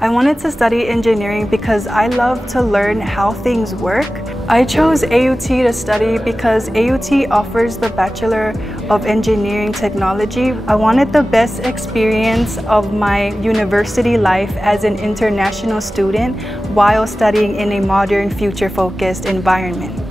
I wanted to study engineering because I love to learn how things work. I chose AUT to study because AUT offers the Bachelor of Engineering Technology. I wanted the best experience of my university life as an international student while studying in a modern future-focused environment.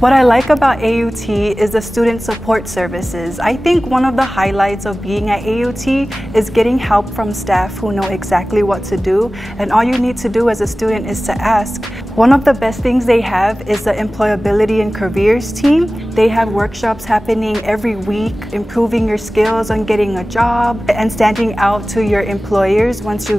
What I like about AUT is the student support services. I think one of the highlights of being at AUT is getting help from staff who know exactly what to do and all you need to do as a student is to ask. One of the best things they have is the employability and careers team. They have workshops happening every week, improving your skills on getting a job and standing out to your employers once you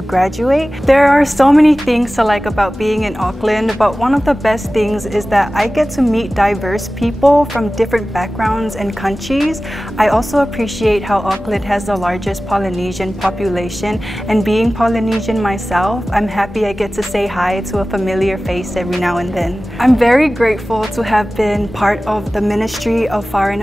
graduate. There are so many things to like about being in Auckland, but one of the best things is that I get to meet diverse people from different backgrounds and countries. I also appreciate how Auckland has the largest Polynesian population and being Polynesian myself, I'm happy I get to say hi to a familiar face every now and then. I'm very grateful to have been part of the Ministry of Foreign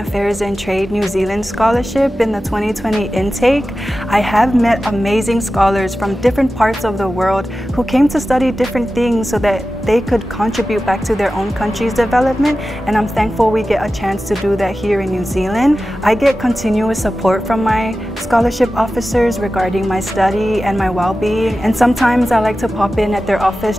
Affairs and Trade New Zealand Scholarship in the 2020 intake. I have met amazing scholars from different parts of the world who came to study different things so that they could contribute back to their own country's development and I'm thankful we get a chance to do that here in New Zealand. I get continuous support from my scholarship officers regarding my study and my well-being and sometimes I like to pop in at their office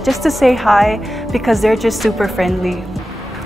just to say hi because they're just super friendly.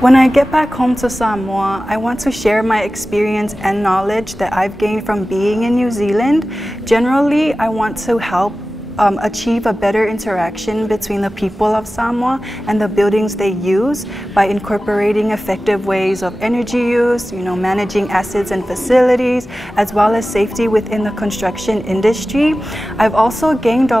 When I get back home to Samoa, I want to share my experience and knowledge that I've gained from being in New Zealand. Generally, I want to help um, achieve a better interaction between the people of Samoa and the buildings they use by incorporating effective ways of energy use, you know, managing assets and facilities, as well as safety within the construction industry. I've also gained a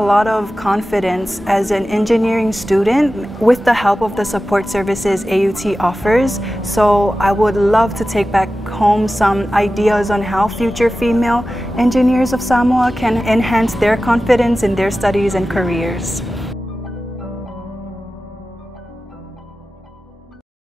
lot of confidence as an engineering student with the help of the support services AUT offers. So I would love to take back home some ideas on how future female engineers of Samoa can enhance their confidence in their studies and careers.